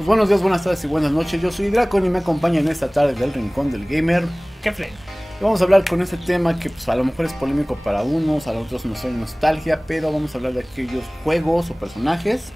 Pues buenos días, buenas tardes y buenas noches. Yo soy Dracon y me acompaña en esta tarde del Rincón del Gamer. ¿Qué? Y vamos a hablar con este tema que pues, a lo mejor es polémico para unos, a otros nos trae nostalgia, pero vamos a hablar de aquellos juegos o personajes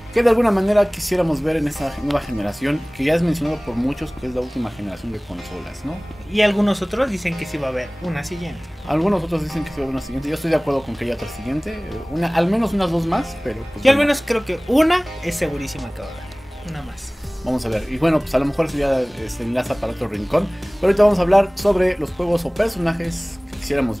que de alguna manera quisiéramos ver en esta nueva generación, que ya es mencionado por muchos que es la última generación de consolas, ¿no? Y algunos otros dicen que sí va a haber una siguiente. Algunos otros dicen que sí va a haber una siguiente. Yo estoy de acuerdo con que haya otra siguiente, una, al menos unas dos más, pero pues, Yo al bueno, menos creo que una es segurísima que va a haber. Una más. Vamos a ver. Y bueno, pues a lo mejor eso ya se enlaza para otro rincón. Pero ahorita vamos a hablar sobre los juegos o personajes que quisiéramos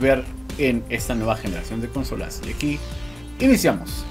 ver en esta nueva generación de consolas. Y aquí iniciamos.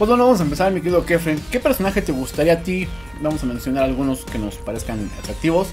Pues bueno, vamos a empezar, mi querido Kefren. ¿Qué personaje te gustaría a ti? Vamos a mencionar algunos que nos parezcan atractivos.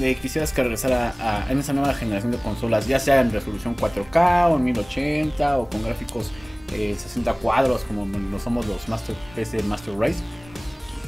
De quisieras que regresara a- en esa nueva generación de consolas, ya sea en resolución 4K o en 1080 o con gráficos eh, 60 cuadros como lo somos los Master PC Master Race.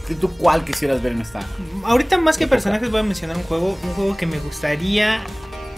¿Tú- ¿Tú cuál quisieras ver en esta? Ahorita más que Época. personajes voy a mencionar un juego, un juego que me gustaría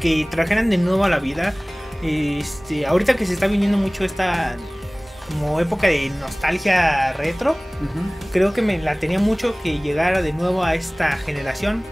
que trajeran de nuevo a la vida. Este, ahorita que se está viniendo mucho esta como época de nostalgia retro, creo que me la tenía mucho que llegara de nuevo a esta generación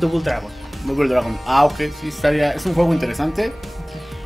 Double Dragon. Double Dragon. Ah, ok, sí, estaría. Es un juego interesante.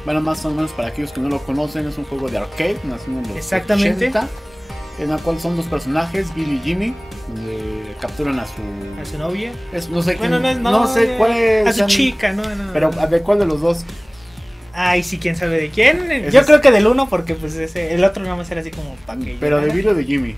Bueno, más o menos para aquellos que no lo conocen, es un juego de arcade, nacido en los Exactamente. 80, en la cual son dos personajes, Billy y Jimmy, donde capturan a su. A su novia. es- no sé Bueno, quién- no sé cuál es. A su chica, ¿no? no, Pero ver, ¿cuál de los dos? Ay, sí, quién sabe de quién. Ese Yo es- creo que del uno, porque pues ese, el otro nada más era así como pa' que Pero de. Billy o de Jimmy.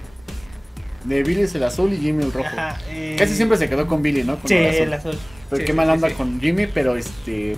De Billy es el azul y Jimmy el rojo. Ajá, eh, Casi siempre se quedó con Billy, ¿no? Con Sí, el azul. el azul. Pero Sí, qué sí, mal anda sí. con Jimmy, pero este.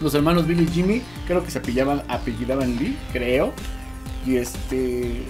Los hermanos Billy y Jimmy, creo que se apillaban, apellidaban Lee, creo. Y este.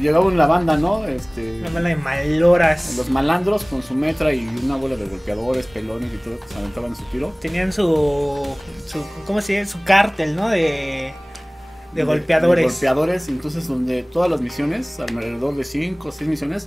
Llegaban la banda, ¿no? Este. Una mala de maloras. Los malandros con su metra y una bola de golpeadores, pelones y todo que se aventaban su tiro. Tenían su, su. ¿Cómo se llama? Su cártel, ¿no? De. De, golpeadores. de golpeadores, entonces donde todas las misiones, alrededor de 5 o 6 misiones,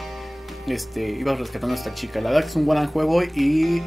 este, ibas rescatando a esta chica. La verdad que es un buen juego y...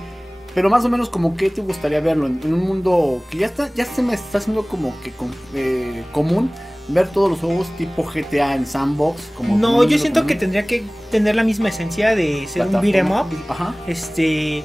Pero más o menos como que te gustaría verlo en, en un mundo que ya está, ya se me está haciendo como que eh, común ver todos los juegos tipo GTA en sandbox. Como no, yo siento que tendría que tener la misma esencia de ser un beat'em up. Ajá. Este.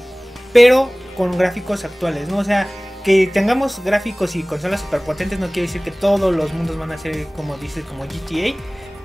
Pero con gráficos actuales, ¿no? O sea. Que tengamos gráficos y consolas superpotentes no quiere decir que todos los mundos van a ser como dices, como GTA.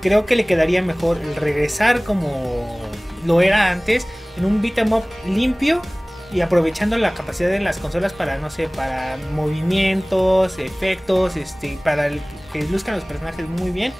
Creo que le quedaría mejor el regresar como lo era antes en un beat'em up limpio y aprovechando la capacidad de las consolas para no sé, para movimientos, efectos, este, para el- que luzcan los personajes muy bien.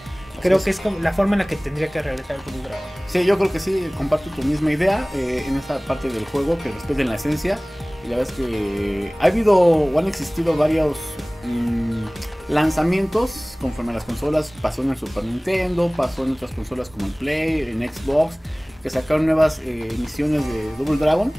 Creo que es como la forma en la que tendría que regresar el Double Dragon. Sí, yo creo que sí, comparto tu misma idea eh, en esa parte del juego, que respeten la esencia. Y la verdad es que ha habido o han existido varios mm, lanzamientos conforme a las consolas. Pasó en el Super Nintendo, pasó en otras consolas como el Play, en Xbox, que sacaron nuevas eh, emisiones de Double Dragon.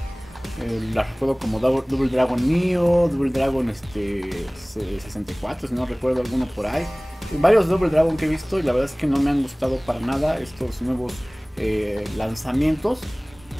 Eh, las recuerdo como Double, Dragon Neo, Double Dragon este, se- 64, si no recuerdo alguno por ahí. Varios Double Dragon que he visto y la verdad es que no me han gustado para nada estos nuevos eh, lanzamientos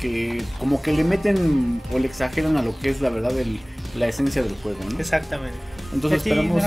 que como que le meten o le exageran a lo que es la verdad el- la esencia del juego, ¿no? Exactamente. Entonces ¿A ti, esperamos...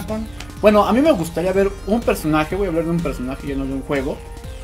Bueno, a mí me gustaría ver un personaje, voy a hablar de un personaje ya no de un juego,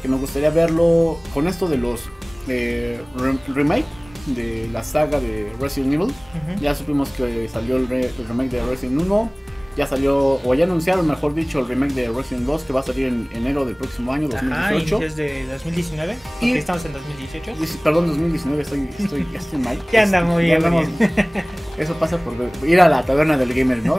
que me gustaría verlo con esto de los eh, rem- remake de la saga de Resident Evil. Ya supimos que salió el, re- el remake de Resident 1. Ya salió, o ya anunciaron, mejor dicho, el remake de Resident 2 que va a salir en enero del próximo año, Ajá, 2018. inicios de 2019. Y- estamos en 2018. Dice- Perdón, 2019, estoy, estoy, estoy mal. Ya andamos Ya bien, andamos- Eso pasa por ir a la taberna del gamer, ¿no?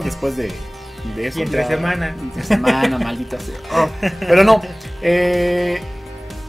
Después de, de eso. Y entre ya- semana. Entre semana, maldita sea. Oh, Pero no. eh,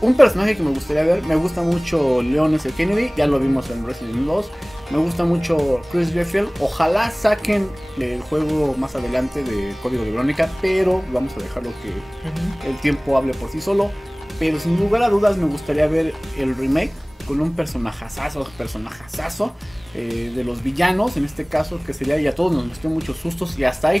un personaje que me gustaría ver, me gusta mucho Leon S. Kennedy, ya lo vimos en Resident Evil 2. Me gusta mucho Chris Redfield. Ojalá saquen el juego más adelante de Código de Verónica, pero vamos a dejarlo que el tiempo hable por sí solo. Pero sin lugar a dudas me gustaría ver el remake con un personajazazo, personajazazo eh, de los villanos, en este caso, que sería, y a todos nos metió muchos sustos, y hasta hay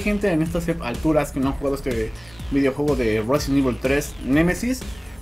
gente en estas alturas que no han jugado este videojuego de Resident Evil 3 Nemesis,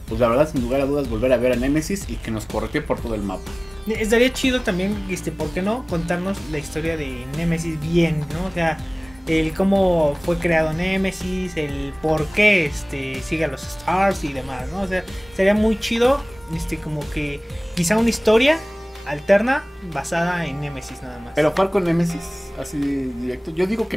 pues la verdad, sin lugar a dudas, volver a ver a Nemesis y que nos corretee por todo el mapa. Estaría chido también, este, ¿por qué no? Contarnos la historia de Nemesis bien, ¿no? O sea, el cómo fue creado Nemesis, el por qué este, sigue a los Stars y demás, ¿no? O sea, sería muy chido, este, como que quizá una historia alterna basada en Nemesis nada más. Pero jugar con Nemesis así directo, yo digo que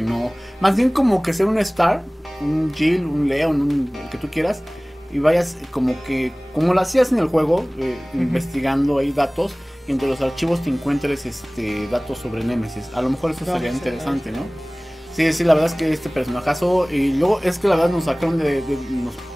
no. Más bien como que ser un Star, un Jill, un Leon, un, el que tú quieras, y vayas como que, como lo hacías en el juego, eh, investigando ahí datos, y entre los archivos te encuentres este datos sobre Nemesis. A lo mejor eso sería interesante, ¿no? Sí, sí, la verdad es que este personajazo, y luego es que la verdad nos sacaron de,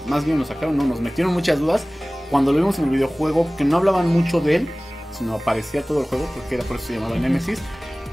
más bien nos sacaron, no, nos metieron muchas dudas cuando lo vimos en el videojuego, que no hablaban mucho de él, sino aparecía todo el juego, porque era por eso se llamaba Nemesis.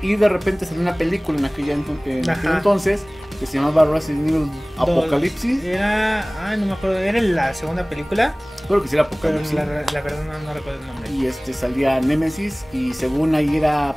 Y de repente salió una película en aquella en aquel entonces que se llamaba Resident Evil Apocalipsis. Era, ah, no me acuerdo, era la segunda película. Creo que sí era Apocalipsis. La, la, verdad no, recuerdo el nombre. Y este salía Nemesis y según ahí era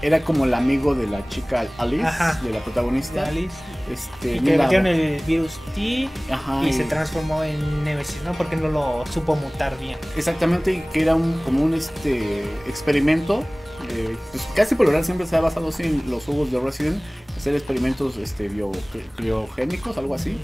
era como el amigo de la chica Alice, de la protagonista. Alice. Este, y que metieron el virus T y, se transformó en Nemesis, ¿no? Porque no lo supo mutar bien. Exactamente, y que era un, como un este experimento. Eh, pues casi por lo general siempre se ha basado en los juegos de Resident, hacer experimentos este, bio, criogénicos, algo así.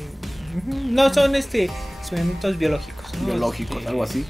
No, son este experimentos biológicos. Biológicos, este, algo así.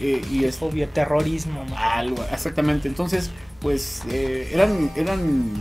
Eh, y es, o bioterrorismo. Algo, exactamente. Entonces, pues eh, eran, eran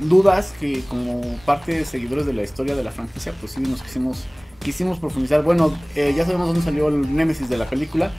dudas que como parte de seguidores de la historia de la franquicia, pues sí nos quisimos, quisimos profundizar. Bueno, eh, ya sabemos dónde salió el Némesis de la película,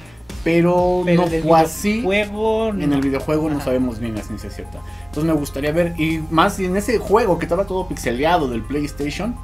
pero, no fue así. En el videojuego no sabemos bien la ciencia cierta. Entonces me gustaría ver, y más en ese juego que estaba todo pixeleado del PlayStation,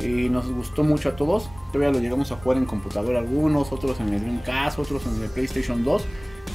y nos gustó mucho a todos. Todavía lo llegamos a jugar en computadora algunos, otros en el Dreamcast, otros en el PlayStation 2.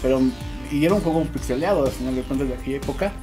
Pero y era un juego pixeleado al final de cuentas de aquella época.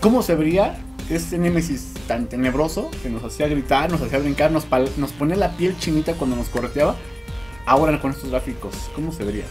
¿Cómo se vería ese Nemesis tan tenebroso que nos hacía gritar, nos hacía brincar, nos, nos ponía la piel chinita cuando nos correteaba? Ahora con estos gráficos, ¿cómo se vería?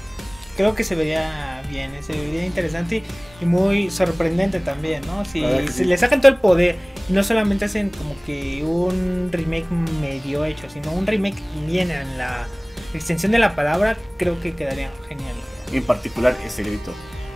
Creo que se vería bien, se vería interesante y muy sorprendente también, ¿no? Si, le sacan todo el poder y no solamente hacen como que un remake medio hecho, sino un remake bien en la extensión de la palabra, creo que quedaría genial. En particular ese grito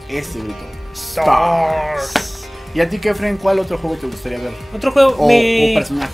ese grito. Stars. ¿Y a ti, Kefren, cuál otro juego te gustaría ver? Otro juego. O, personaje.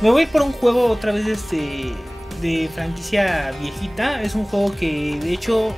Me voy por un juego otra vez este, de franquicia viejita. Es un juego que, de hecho,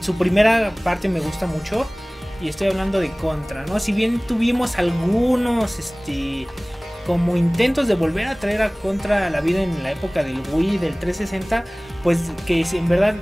su primera parte me gusta mucho. Y estoy hablando de Contra, ¿no? Si bien tuvimos algunos, este como intentos de volver a traer a Contra a la vida en la época del Wii, del 360, pues que en verdad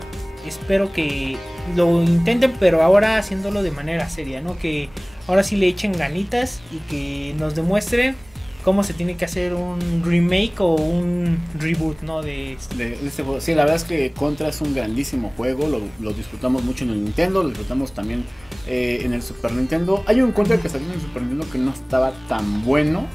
espero que lo intenten, pero ahora haciéndolo de manera seria, ¿no? Que ahora sí le echen ganitas y que nos demuestren cómo se tiene que hacer un remake o un reboot, ¿no? De, este juego. Sí, la verdad es que Contra es un grandísimo juego, lo, disfrutamos mucho en el Nintendo, lo disfrutamos también eh, en el Super Nintendo. Hay un Contra que salió en el Super Nintendo que no estaba tan bueno.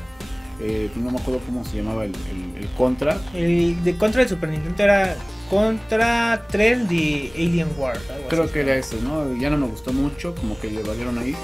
Eh, no me acuerdo cómo se llamaba el, Contra. El de Contra del Super Nintendo era contra 3 de Alien War. Creo que era ese, ¿no? Ya no me gustó mucho, como que le valieron ahí.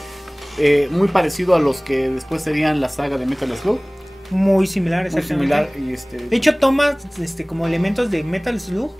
Eh, muy parecido a los que después serían la saga de Metal Slug. Muy similar, exactamente. Muy similar y este... De hecho, toma este, como elementos de Metal Slug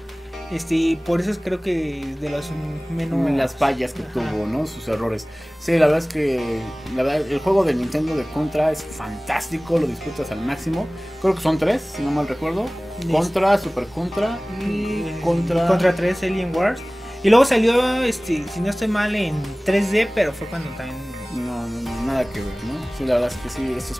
este, por eso es creo que de las menos. Las fallas que tuvo, ¿no? Sus errores. Sí, la verdad es que la verdad, el juego de Nintendo de Contra es fantástico, lo disfrutas al máximo. Creo que son tres, si no mal recuerdo. Contra, Super Contra y eh, Contra. Contra 3 Alien Wars. Y luego salió, este, si no estoy mal, en 3D, pero fue cuando también no, no, nada que ver, ¿no? Sí, la verdad es que sí, estos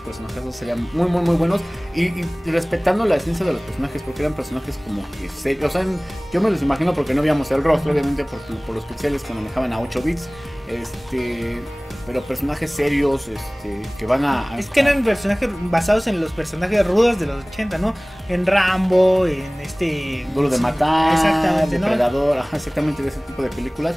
personajes serían muy, muy, muy buenos. Y, respetando la esencia de los personajes, porque eran personajes como que serios. O sea, yo me los imagino porque no veíamos el rostro, obviamente, por, por los pixeles que manejaban a 8 bits. Este pero personajes serios este, que van a, Es que eran personajes basados en los personajes rudos de los 80, ¿no? En Rambo, en este... Duro de matar, exactamente, Depredador, exactamente de ese tipo de películas.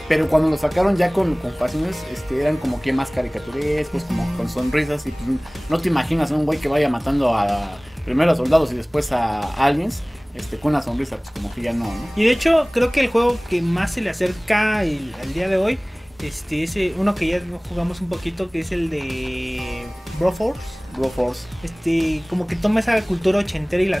Pero cuando lo sacaron ya con, con facciones, este, eran como que más caricaturescos, como con sonrisas. Y pues no te imaginas un güey que vaya matando a primero a soldados y después a aliens. Este, con una sonrisa, pues como que ya no, ¿no? Y de hecho, creo que el juego que más se le acerca el, al día de hoy Este, ese, uno que ya jugamos un poquito, que es el de Broforce. Broforce. Este, como que toma esa cultura ochentera y la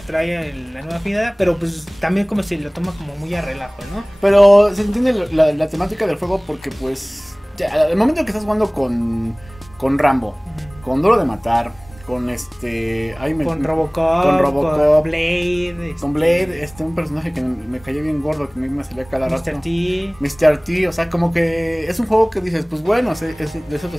trae a la nueva vida, pero pues también como se lo toma como muy a relajo, ¿no? Pero se entiende la, la temática del juego porque pues, ya, al momento que estás jugando con, con Rambo, con Duro de Matar, con este me, con Robocop con Robocop con Blade este, con Blade este un personaje que me, cayó bien gordo que me salía cada rato Mr. T Mr. T o sea como que es un juego que dices pues bueno de eso se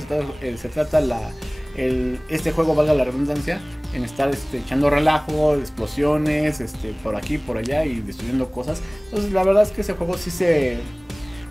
trata, eh, se trata la el, este juego valga la redundancia en estar este, echando relajo explosiones este por aquí por allá y destruyendo cosas entonces la verdad es que ese juego sí se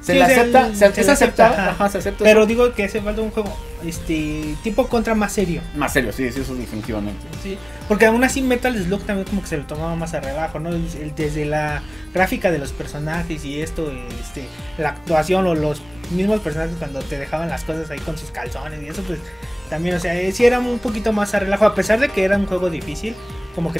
se le acepta, se, se, acepta, ajá, se acepta. Pero digo que hace falta un juego este tipo contra más serio. Más serio, sí, sí, eso definitivamente. Sí, porque aún así Metal Slug también como que se lo tomaba más a relajo, ¿no? Desde la gráfica de los personajes y esto, este, la actuación o los mismos personajes cuando te dejaban las cosas ahí con sus calzones y eso, pues también, o sea, sí era un poquito más a relajo, a pesar de que era un juego difícil como que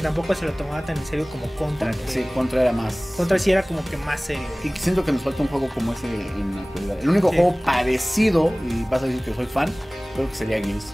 tampoco se lo tomaba tan en serio como Contra. Sí, Contra era más. Contra sí era como que más serio. Y siento que nos falta un juego como ese en la actualidad. El único juego parecido, y vas a decir que soy fan, creo que sería Gears.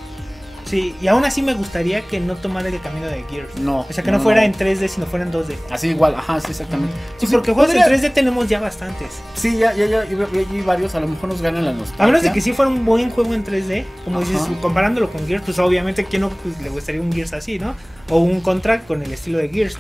Sí, y aún así me gustaría que no tomara el camino de Gears. No. O sea, que no, fuera en 3D, sino fuera en 2D. Así igual, ajá, sí, exactamente. Sí, porque juegos en 3D tenemos ya bastantes. Sí, ya, ya, ya, y, varios, a lo mejor nos ganan la nostalgia. A menos de que sí fuera un buen juego en 3D, como dices, comparándolo con Gears, pues obviamente, ¿quién no pues, le gustaría un Gears así, no? O un Contra con el estilo de Gears.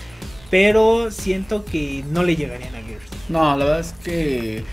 Pero siento que no le llegarían a Gears. No, la verdad es que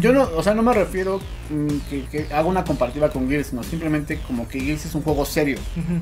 yo no, o sea, no me refiero mm, que, que haga una comparativa con Gears, sino simplemente como que Gears es un juego serio,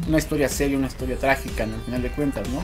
una historia seria, una historia trágica, al final de cuentas, ¿no?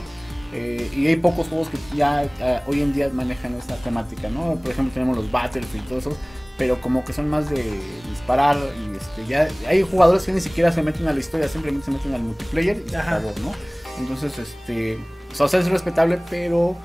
Eh, y hay pocos juegos que ya eh, hoy en día manejan esa temática, ¿no? Por ejemplo, tenemos los Battlefield y todo eso, pero como que son más de disparar y este, ya hay jugadores que ni siquiera se meten a la historia, simplemente se meten al multiplayer y favor, ¿no? Entonces, este, o sea, es respetable, pero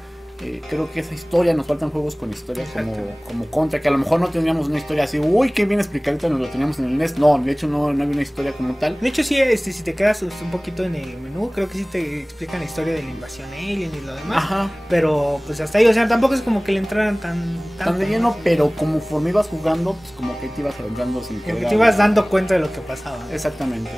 eh, creo que esa historia, nos faltan juegos con historia como, como Contra, que a lo mejor no tendríamos una historia así, uy, qué bien explicadita, nos lo teníamos en el NES. No, de hecho no, no había una historia como tal. De hecho sí, este, si te quedas un poquito en el menú, creo que sí te explican la historia de la invasión alien y lo demás. Ajá. Pero pues hasta ahí, o sea, tampoco es como que le entraran tan... Tan de lleno, pero conforme ibas jugando, pues como que te ibas adentrando sin que... te ibas dando cuenta de lo que pasaba. Exactamente.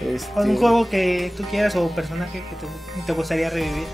Este... Un juego que tú quieras o personaje que te gustaría revivir.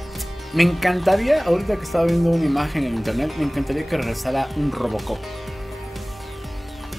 Me encantaría, ahorita que estaba viendo una imagen en internet, me encantaría que regresara un Robocop.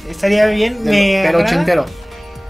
Estaría bien, me pero ochentero.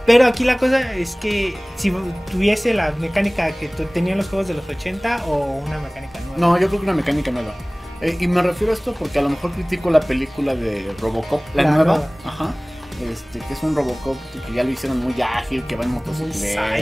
Pero aquí la cosa es que si tuviese la mecánica que tenían los juegos de los 80 o una mecánica nueva. No, yo creo que una mecánica nueva. Eh, y me refiero a esto porque a lo mejor critico la película de Robocop, la, nueva. nueva. Ajá este, que es un Robocop que ya lo hicieron muy ágil, que va en motocicleta.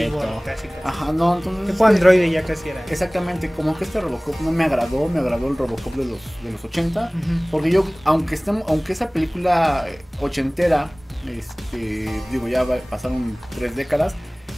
Ajá, no, entonces. Tipo Android ya casi era. Exactamente, como que este Robocop no me agradó, me agradó el Robocop de los, de los 80. Porque yo, aunque estemos, aunque esa película eh, ochentera, este, digo, ya pasaron tres décadas.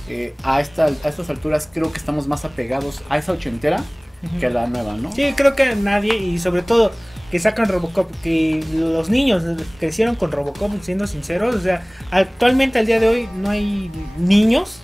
Eh, a, esta, a estas alturas creo que estamos más apegados a esa ochentera que la nueva, ¿no? Sí, creo que nadie, y sobre todo que sacan Robocop, que los niños crecieron con Robocop, siendo sinceros, o sea, actualmente al día de hoy no hay niños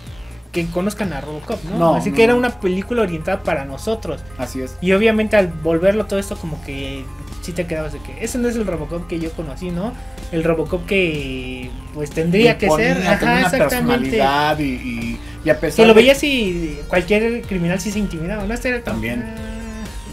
que conozcan a Robocop, ¿no? Así que era una película orientada para nosotros. Así es. Y obviamente al volverlo todo esto como que sí te quedabas de que ese no es el Robocop que yo conocí, ¿no? El Robocop que pues tendría que ser, ajá, exactamente. Y, y, y, a pesar que lo veías y cualquier criminal sí se intimidaba, ¿no? Este También.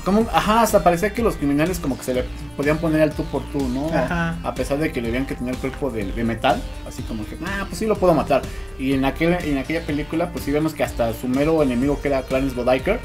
Como, ajá, hasta parecía que los criminales como que se le podían poner al tú por tú, ¿no? Ajá. A pesar de que le veían que tenía el cuerpo de, metal, así como que, ah, pues sí lo puedo matar. Y en, aquel, en aquella película, pues sí vemos que hasta su mero enemigo, que era Clarence Bodiker,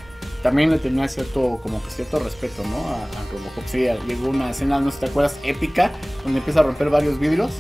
también le tenía cierto, como que cierto respeto, ¿no? A, a Robocop. Sí, llegó una escena, no sé si te acuerdas, épica, donde empieza a romper varios vidrios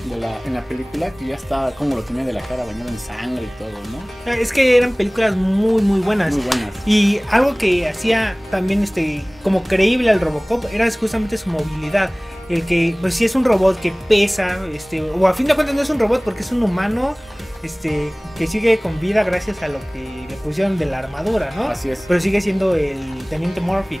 de la, en la película que ya está como lo tenía de la cara bañado en sangre y todo, ¿no? Es que eran películas muy muy buenas. Muy buenas. Y algo que hacía también este como creíble al Robocop era justamente su movilidad. El que pues si es un robot que pesa, este o a fin de cuentas no es un robot porque es un humano este que sigue con vida gracias a lo que le pusieron de la armadura, ¿no? Así es. Pero sigue siendo el teniente Murphy.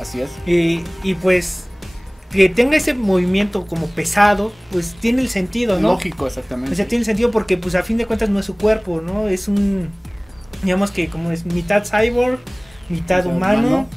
Así es. Y, y pues que tenga ese movimiento como pesado, pues tiene el sentido, ¿no? Lógico, exactamente. O sea, tiene el sentido porque pues a fin de cuentas no es su cuerpo, ¿no? Es un, digamos que como es mitad cyborg, mitad humano,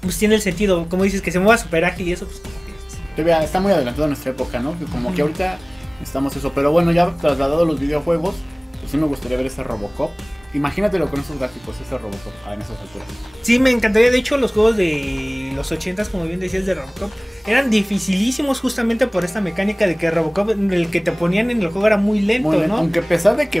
pues tiene el sentido, como dices, que se mueva super ágil y eso, pues como que... Está muy adelantado a nuestra época, ¿no? Que como que ahorita Necesitamos eso. Pero bueno, ya trasladado a los videojuegos, pues sí me gustaría ver ese Robocop. Imagínatelo con esos gráficos, ese Robocop ah, en esas alturas. Sí, me encantaría. De hecho, los juegos de los 80s, como bien decías, de Robocop, eran dificilísimos justamente por esta mecánica de que Robocop, el que te ponían en el juego era muy lento, Muy ¿no? Aunque a pesar de que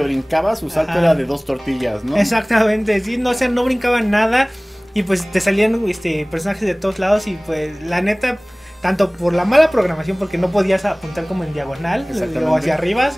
brincaba, su salto Ajá. era de dos tortillas, ¿no? Exactamente, sí, no, o sea, no brincaban nada y pues te salían este, personajes de todos lados y pues la neta, tanto por la mala programación, porque no podías apuntar como en diagonal o hacia arriba,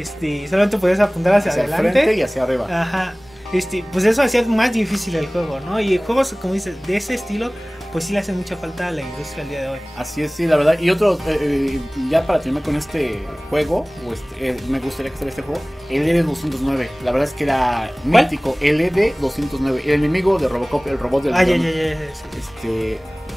este, solamente podías apuntar hacia, hacia el adelante. frente y hacia arriba. Ajá, este, pues eso hacía más difícil el juego, ¿no? Y juegos, como dices, de ese estilo, pues sí le hace mucha falta a la industria al día de hoy. Así es, sí, la verdad. Y otro, eh, eh, ya para terminar con este juego, o este, eh, me gustaría que saliera este juego, el ED209. La verdad es que era ¿Cuál? mítico, el ED209. El enemigo de Robocop, el robot del Ah, ya, ya, ya, sí, sí. Este,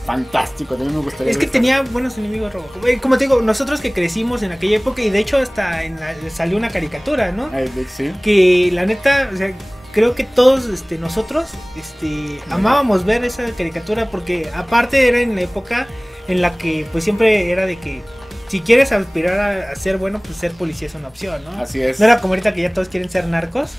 fantástico, también me gustaría Es que tenía buenos enemigos Robocop. Eh, Como te digo, nosotros que crecimos en aquella época y de hecho hasta en la- salió una caricatura, ¿no? sí. que la neta, o sea, creo que todos este, nosotros este, amábamos ver esa caricatura porque aparte era en la época en la que pues siempre era de que si quieres aspirar a, a ser bueno, pues ser policía es una opción, ¿no? Así es. No era como ahorita que ya todos quieren ser narcos.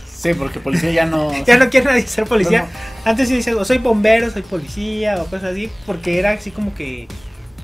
Sí, porque policía ya no. Ya no quiere nadie ser policía. No, Antes sí decías, o soy bombero, soy policía, o cosas así, porque era así como que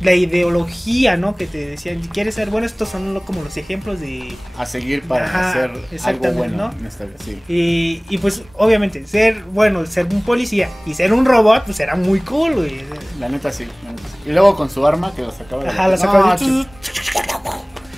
la ideología, ¿no? Que te decían, si quieres ser bueno, estos son lo- como los ejemplos de, a seguir para Ajá, hacer algo bueno ¿no? esta sí. Y, y pues obviamente ser, bueno, ser un policía y ser un robot, pues era muy cool, güey. La neta sí, la neta sí. Y luego con su arma que la sacaba de Ajá, la No, sacaba de- ch-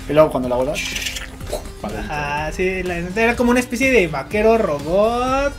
Y luego cuando la adentro. Ajá, sí, la neta era como una especie de vaquero robot.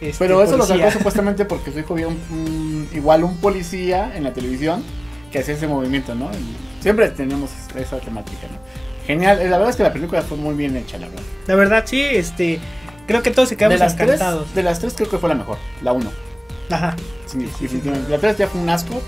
este, Pero eso lo sacó supuestamente porque su hijo vio un, un- igual un policía en la televisión que hacía ese movimiento, ¿no? Y siempre tenemos esa temática, ¿no? Genial, la verdad es que la película fue muy bien hecha, la verdad. La verdad, sí, este, creo que todos se De quedamos las, tres, encantados. de las tres creo que fue la mejor, la uno. Ajá. Sí, definitivamente. La tres ya fue un asco,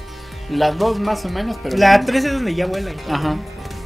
las dos más o menos, pero... La 3 es donde ya vuela. Ajá.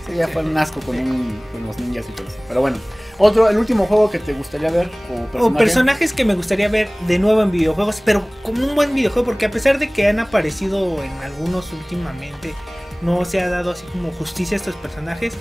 Sí, ya fue un asco con, un- con los ninjas y todo eso. Pero bueno, otro, el último juego que te gustaría ver o O personaje. personajes que me gustaría ver de nuevo en videojuegos, pero como un buen videojuego, porque a pesar de que han aparecido en algunos últimamente, no se ha dado así como justicia a estos personajes.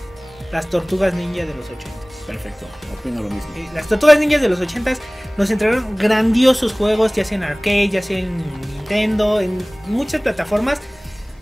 Las tortugas ninja de los 80. Perfecto, opino lo mismo. Eh, Las tortugas ninjas de los 80 nos entregaron grandiosos juegos, ya sea en arcade, ya sea en Nintendo, en muchas plataformas.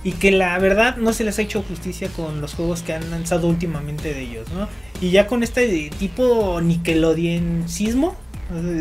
Y que la verdad no se les ha hecho justicia con los juegos que han lanzado últimamente de ellos, ¿no? Y ya con este tipo Nickelodeon-sismo,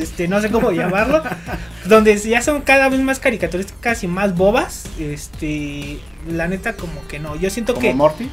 este, no sé cómo llamarlo, donde ya son cada vez más caricaturísticas y más bobas, este, la neta como que no, yo siento Como que... Morty.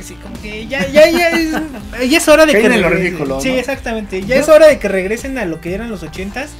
Sí, como que ya, ya, ya, es, ya es hora de que lo regresen. ridículo, Sí, ¿no? exactamente. Ya es hora de que regresen a lo que eran los ochentas.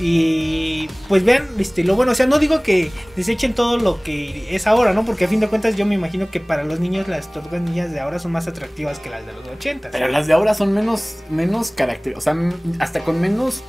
Y pues vean este, lo bueno. O sea, no digo que desechen todo lo que es ahora, ¿no? Porque a fin de cuentas yo me imagino que para los niños las tortugas niñas de ahora son más atractivas que las de los ochentas. Pero las de ahora son menos, menos características, o sea, hasta con menos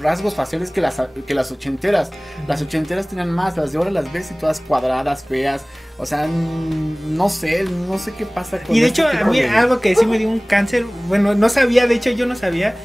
rasgos faciales que las, que las ochenteras. Las ochenteras tenían más, las de ahora las ves y todas cuadradas, feas. O sea, no sé, no sé qué pasa con Y de este hecho, a mí de- algo que sí me dio un cáncer, bueno, no sabía, de hecho yo no sabía.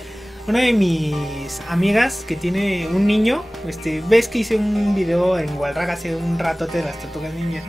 Una de mis amigas que tiene un niño, este, ves que hice un video en Walraga hace un ratote de las tortugas ninja.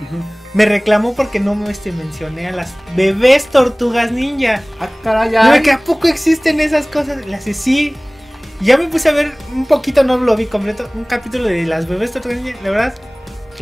Me reclamó porque no este, mencioné a las bebés tortugas ninja. Ah, caray, me quedé, ¿a poco existen esas cosas? Hace sí. Ya me puse a ver un poquito, no lo vi completo, un capítulo de las bebés tortugas ninja. La verdad,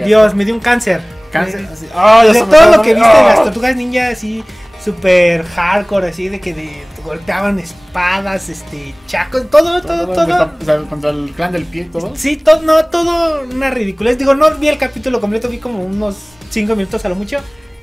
Dios, me dio un cáncer. Cáncer, así. Ya de me todo lo que viste de las Ah. tortugas ninja así super hardcore así de que de, golpeaban espadas este chacos todo todo Todo, todo, o sea, contra el clan del pie todo. sí todo no todo una ridiculez digo no vi el capítulo completo vi como unos 5 minutos a lo mucho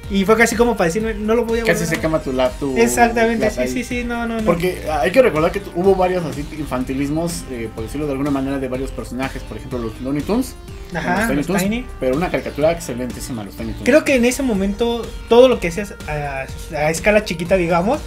y fue casi como para decirme no lo voy a Casi se quema tu lap, tu exactamente sí sí sí no no no Porque hay que recordar que hubo varios así infantilismos, eh, por decirlo de alguna manera, de varios personajes. Por ejemplo, los Looney Tunes. ajá los Tiny los Tiny. Pero una caricatura excelentísima, los Tiny Toons. creo que en ese momento todo lo que hacías a, a escala chiquita digamos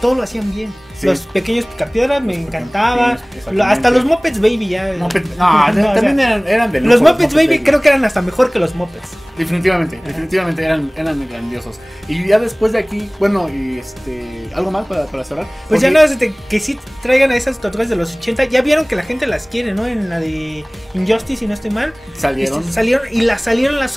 todo lo hacían bien Sí. Los pequeños picapiedras me Los encantaba. pequeños, Lo- hasta los Muppets Baby ya. Muppets- no, No, o también sea, eran, eran de Los Muppets Baby creo que eran hasta mejor que los Muppets. Definitivamente, definitivamente eran, eran grandiosos. Y ya después de aquí, bueno, y este. ¿Algo más para, para cerrar? Pues Porque- ya no, que sí traigan a esas tortugas de los 80. Ya vieron que la gente las quiere, ¿no? En la de Injustice, si no estoy mal. salieron. Este, salieron y las salieron las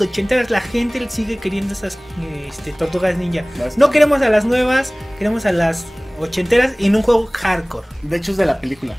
ochenteras. La gente sigue queriendo esas este, tortugas ninja. Las- No queremos a las nuevas, queremos a las ochenteras en un juego hardcore. De hecho, es de la película.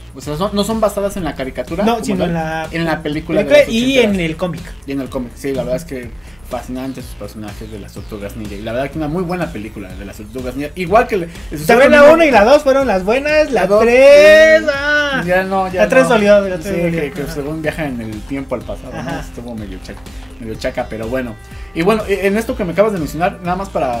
O sea, son- no son basadas en la caricatura. No, sino en la, en la película. y en el cómic. Y en el cómic. Sí, la verdad es que fascinantes sus personajes de las tortugas ninja. Y la verdad que una muy buena película de las tortugas ninja. Igual que. También la 1 y la 2 fueron las buenas, la La dos, 3. sí. ah. Ya no, ya La tres no. dolió, la tres Sí, dolió. que, según viaja en el tiempo al pasado, ¿no? Estuvo medio chaca, medio chaca, pero bueno. Y bueno, eh, en esto que me acabas de mencionar, nada más para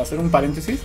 hacer un paréntesis,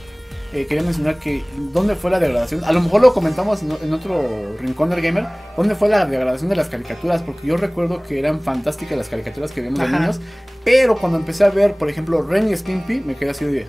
eh, quería mencionar que dónde fue la degradación. A lo mejor lo comentamos en, otro rincón del gamer, dónde fue la degradación de las caricaturas, porque yo recuerdo que eran fantásticas las caricaturas que vimos de Ajá. niños, pero cuando empecé a ver, por ejemplo, Ren y Stimpy, me quedé así de...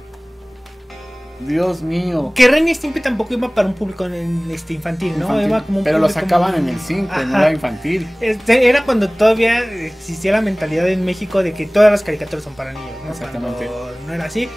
Dios mío. Que Ren y Stimpy tampoco iba para un público en- este, infantil, ¿no? Infantil. Iba como un pero lo sacaban en el 5, no era infantil. Este, era cuando todavía existía la mentalidad en México de que todas las caricaturas son para niños, ¿no? Exactamente. Cuando no era así.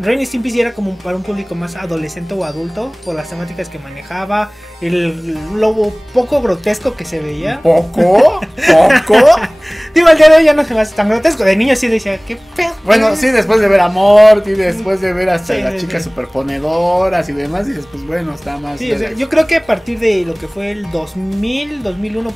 Ren y Stimpy sí era como para un público más adolescente o adulto por las temáticas que manejaba, el lobo poco grotesco que se veía. ¿Poco? ¿Poco? Digo, al día de hoy ya no se me hace tan grotesco. De niño sí decía, ¿qué pedo? Bueno, sí, después de ver a Morty, después de ver hasta Sí, las chicas superponedoras y demás, dices, pues bueno, está más. Sí, o sea, yo creo que a partir de lo que fue el 2000, 2001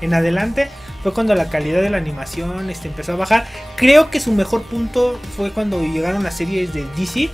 en adelante, fue cuando la calidad de la animación este, empezó a bajar. Creo que su mejor punto fue cuando llegaron las series de DC,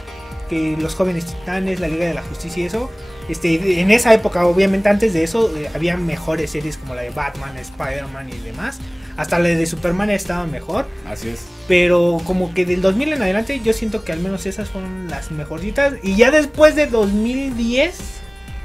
que los jóvenes titanes, la Liga de la Justicia y eso. Este, en esa época, obviamente antes de eso, eh, había mejores series como la de Batman, Spider-Man y demás. Hasta la de Superman estaba mejor. Así es. Pero como que del 2000 en adelante yo siento que al menos esas fueron las mejorcitas. Y ya después de 2010,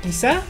quizá,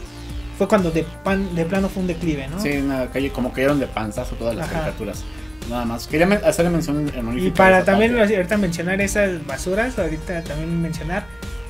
fue cuando de, pan- de plano fue un declive, ¿no? Sí, una calle, como cayeron de panzazo todas las Ajá. caricaturas. Nada más. Quería men- hacer mención en Y para también ahorita mencionar esas basuras, ahorita también mencionar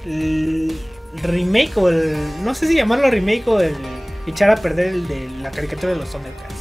el remake o el... No sé si llamarlo remake o el echar a perder el de la caricatura de los Thundercats.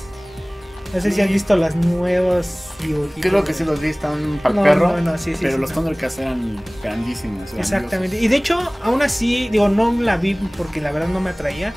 No sé si has visto las dibujitos. Creo que sí los vi, están para No, perro. no, no, sí, sí, pero sí, los. Thundercats eran grandísimos. Exactamente. Y de hecho, aún así, digo, no la vi porque la verdad no me atraía.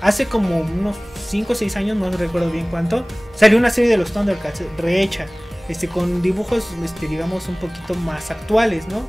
Hace como unos 5 o 6 años, no recuerdo bien cuánto, salió una serie de los Thundercats rehecha, este, con dibujos, este, digamos, un poquito más actuales, ¿no?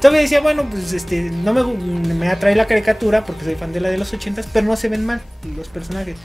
Todavía decía, bueno, pues este, no me, me atrae la caricatura porque soy fan de la de los 80s, pero no se ven mal los personajes.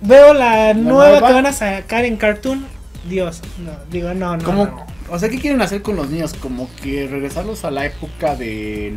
Veo la, nueva, nueva? que van a sacar en Cartoon. Dios, no, digo, no, no, no. O sea, ¿qué quieren hacer con los niños? Como que regresarlos a la época de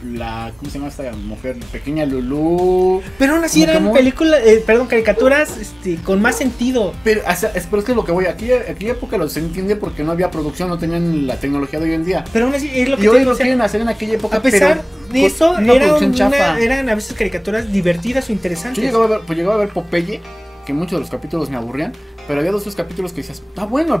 la. ¿Cómo se llama esta mujer? Pequeña Lulu. Pero aún así eran películas, eh, perdón, caricaturas este, con más sentido. Pero, o sea, es, pero es que lo que voy, aquí, aquella época los entiende porque no había producción, no tenían la tecnología de hoy en día. Pero aún así es lo que Y te hoy digo, lo o sea, quieren hacer en aquella época, a pesar pero de eso, era una- eran a veces caricaturas divertidas o Yo interesantes. llegaba a ver, pues llegaba a ver Popeye, que muchos de los capítulos me aburrían, pero había dos tres capítulos que decías, está bueno el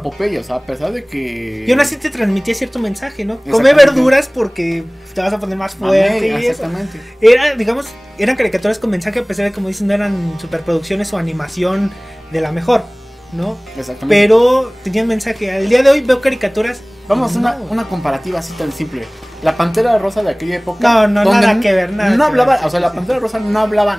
Popeye, o sea, a pesar de que... Y aún así te transmitía cierto mensaje, ¿no? Come verduras porque te vas a poner más fuerte y eso. exactamente. Era, digamos, eran caricaturas con mensaje a pesar de, como dicen, no eran superproducciones o animación de la mejor, ¿no? Exactamente. Pero tenían mensaje. Al día de hoy veo caricaturas. Vamos a hacer una, no. una comparativa así tan simple. La Pantera Rosa de aquella época. No, no, nada que ver, nada No hablaba, ver, sí, o sea, la. Pantera Rosa no hablaba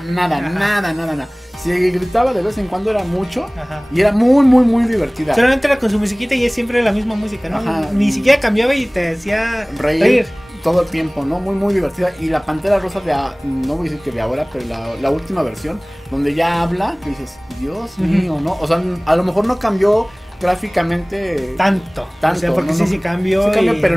nada, Ajá. nada, nada, nada. Si gritaba de vez en cuando era mucho Ajá. y era muy, muy, muy divertida. Solamente era con su musiquita y es siempre la misma música, ¿no? Ajá. Ni siquiera cambiaba y te hacía reír, reír. todo el tiempo, ¿no? Muy, muy divertida. Y la Pantera Rosa de, a- no voy a decir que de ahora, pero la, la última versión, donde ya habla, que dices, Dios Ujú. mío, ¿no? O sea, a lo mejor no cambió gráficamente Tanto. tanto. O sea, porque ¿no? sí, sí cambió. sí cambió, y- pero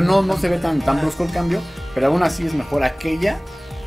no, no se ve tan, tan brusco el cambio. Pero aún así es mejor aquella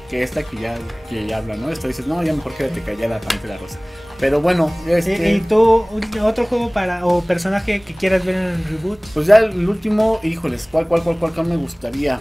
que esta que ya, que ya habla, ¿no? Esto dices, no, ya mejor quédate callada, Pantera Rosa. Pero bueno, este... ¿Y, tú, otro juego para o personaje que quieras ver en el reboot? Pues ya el último, híjoles, ¿cuál, cuál, cuál, cuál, cuál me gustaría?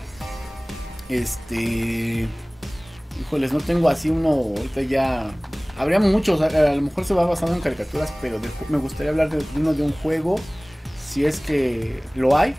Este. Híjoles, no tengo así uno, ahorita ya. Habría muchos, a, a lo mejor se va basando en caricaturas, pero de me gustaría hablar de uno de un juego, si es que lo hay.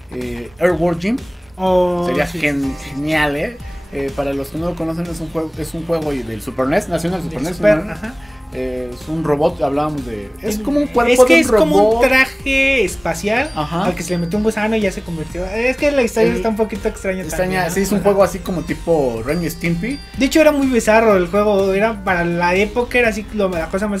Eh, Airworld Gym, O, sería sí, gen- sí, sí. genial, ¿eh? Eh, para los que no lo conocen, es un juego, es un juego del Super NES, nació en el Super NES. Super, ¿no? ajá. Eh, es un robot, hablábamos de. Es como un Es cuerpo que de es un robot. como un traje espacial Ajá. al que se le metió un gusano y ya se convirtió. Es que la historia está un poquito extraña. Extraña, sí, es un juego así como tipo Ren y Stimpy. De hecho, era muy bizarro el juego. Era para la época, era así lo- la cosa más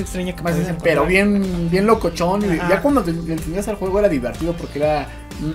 extraña que Más pero bien, bien locochón. Y ya cuando te, entendías al juego era divertido porque era,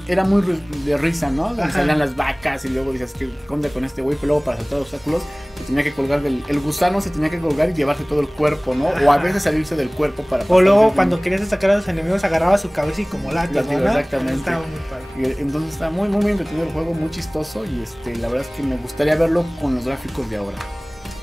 era muy de risa, ¿no? Salían las vacas y luego dices, ¿qué onda con este güey? Pero luego para saltar obstáculos se tenía que colgar del. El gusano se tenía que colgar y llevarse todo el cuerpo, ¿no? O a veces salirse del cuerpo para. O luego cuando querías atacar a los enemigos agarraba su cabeza y como ¿no? exactamente. Estaba muy padre. Y, Entonces está muy, muy, muy entretenido el juego, muy chistoso. Y este, la verdad es que me gustaría verlo con los gráficos de ahora.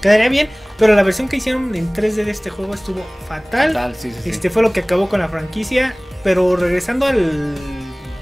Quedaría bien, pero la versión que hicieron en 3D de este juego estuvo fatal. Tal, sí, sí, sí. Este fue lo que acabó con la franquicia. Pero regresando al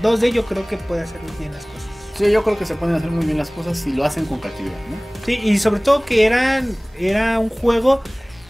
2D, yo creo que puede hacer bien las cosas. Sí, yo creo que se pueden hacer muy bien las cosas si lo hacen con creatividad, ¿no? Sí, y sobre todo que eran, era un juego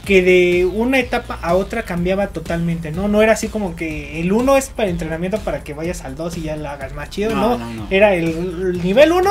que de una etapa a otra cambiaba totalmente, ¿no? No era así como que el 1 es para entrenamiento para que vayas al 2 y ya lo hagas más chido, ¿no? No, no, no. Era el, el nivel 1,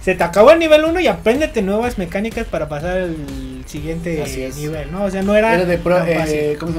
se te acabó el nivel 1 y apréndete nuevas mecánicas para pasar al siguiente nivel, ¿no? O sea, no era, Era de pro- eh, ¿cómo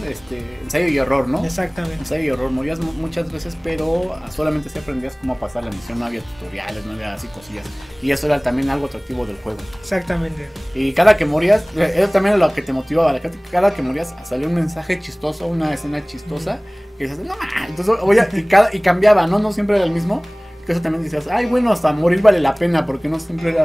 se. Este, ensayo y error, ¿no? Exactamente. Ensayo y error. Morías mu- muchas veces, pero solamente se aprendías cómo pasar la misión. No había tutoriales, no había así cosillas. Y eso era también algo atractivo del juego. Exactamente. Y cada que morías, eh, eso también era lo que te motivaba. Cada que morías salía un mensaje chistoso, una escena chistosa. Dices, no, ma", entonces voy a- y, cada, y cambiaba, ¿no? No siempre era el mismo. Que eso también decías, ay, bueno, hasta morir vale la pena porque no siempre era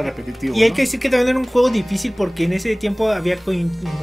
repetitivo. Y hay ¿no? que decir que también era un juego difícil porque en ese tiempo había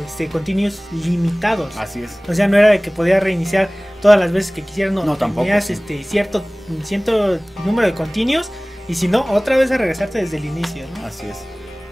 este, continuos limitados. Así es. O sea, no era de que podías reiniciar todas las veces que quisieras, no. No, tampoco, Tenías sí. este, cierto, cierto número de continuos y si no, otra vez a regresarte desde el inicio, ¿no? Así es.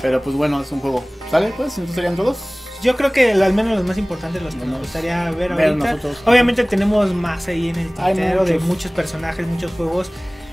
Pero pues bueno, es un juego. ¿Sale? Pues entonces serían todos. Yo creo que al menos los más importantes, los que nos gustaría ver ver ahorita. nosotros. Obviamente tenemos más ahí en el tintero de muchos personajes, muchos juegos.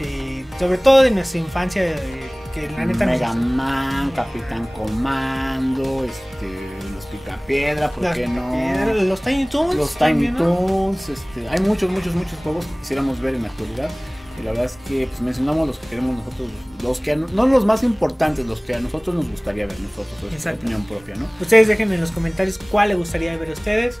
Eh, sobre todo de nuestra infancia, eh, que la neta nos- Mega Man, Capitán Comando, este, los Picapiedra, ¿por qué no? Los Tiny Toons. Los Tiny. Toons, este, hay muchos, muchos, muchos juegos que quisiéramos ver en la actualidad. Y la verdad es que pues, mencionamos los que queremos nosotros, los que no los más importantes, los que a nosotros nos gustaría ver nosotros, es Exacto. opinión propia, ¿no? Ustedes dejen en los comentarios cuál les gustaría ver a ustedes.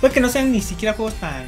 Puede que no sean ni siquiera juegos tan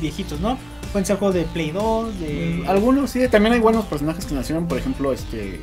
viejitos, ¿no? Pueden ser juegos de Play 2, de... Algunos sí, también hay buenos personajes que nacieron, por ejemplo, este,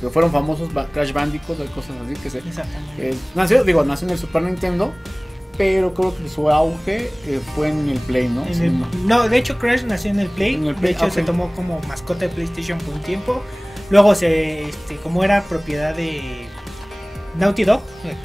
que fueron famosos, Crash Bandicoot, hay cosas así que se, Exactamente. Eh, nació, digo, nació en el Super Nintendo, pero creo que su auge eh, fue en el Play, ¿no? En Sí, el- no. no, de hecho Crash nació en el Play. En el Play, de hecho ok. se tomó como mascota de PlayStation por un tiempo. Luego se, este, como era propiedad de Naughty Dog,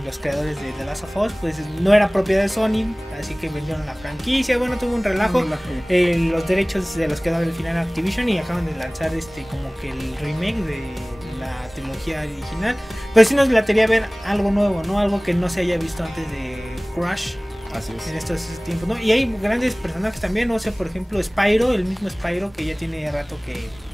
los creadores de The Last of Us, pues no era propiedad de Sony, así que vendieron la franquicia. Bueno, tuvo un relajo. Eh, los derechos se los quedó al final Activision y acaban de lanzar este como que el remake de la trilogía original. Pero sí nos latería ver algo nuevo, ¿no? Algo que no se haya visto antes de Crash Así es. en estos tiempos, ¿no? Y hay grandes personajes también, no sé, por ejemplo, Spyro, el mismo Spyro que ya tiene rato que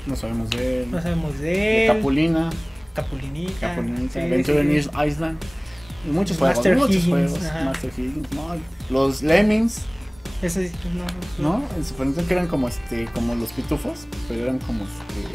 No sabemos de él. no sabemos de de. Capulina, Capulinita. Capulinita, sí, Adventure sí, in sí. Island. Y muchos Master juegos, muchos Higgins, juegos. ajá. Master Higgins, no, los Lemmings, Ese sí, no, ¿no? En Super Nintendo que eran como este, como los pitufos, pero eran como este,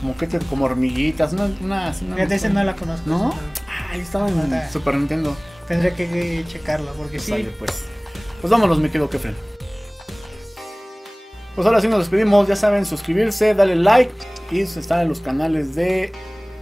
como que te- como hormiguitas, una, una, una Fíjate, ese no la conozco. ¿No? ese Ah, ahí estaba en. Super Nintendo. Tendré que checarlo porque sí. Sale, pues. Pues vámonos, mi querido Kefren. Pues ahora sí nos despedimos. Ya saben, suscribirse, darle like. Y están en los canales de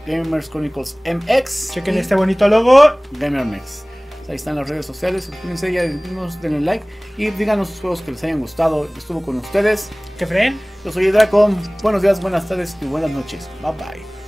Gamers Chronicles MX. Chequen este bonito logo. GamerMex. Ahí están las redes sociales. Suscríbanse, ya denle like. Y díganos sus juegos que les hayan gustado. Estuvo con ustedes. Que fren. Yo soy Draco. Buenos días, buenas tardes y buenas noches. Bye bye.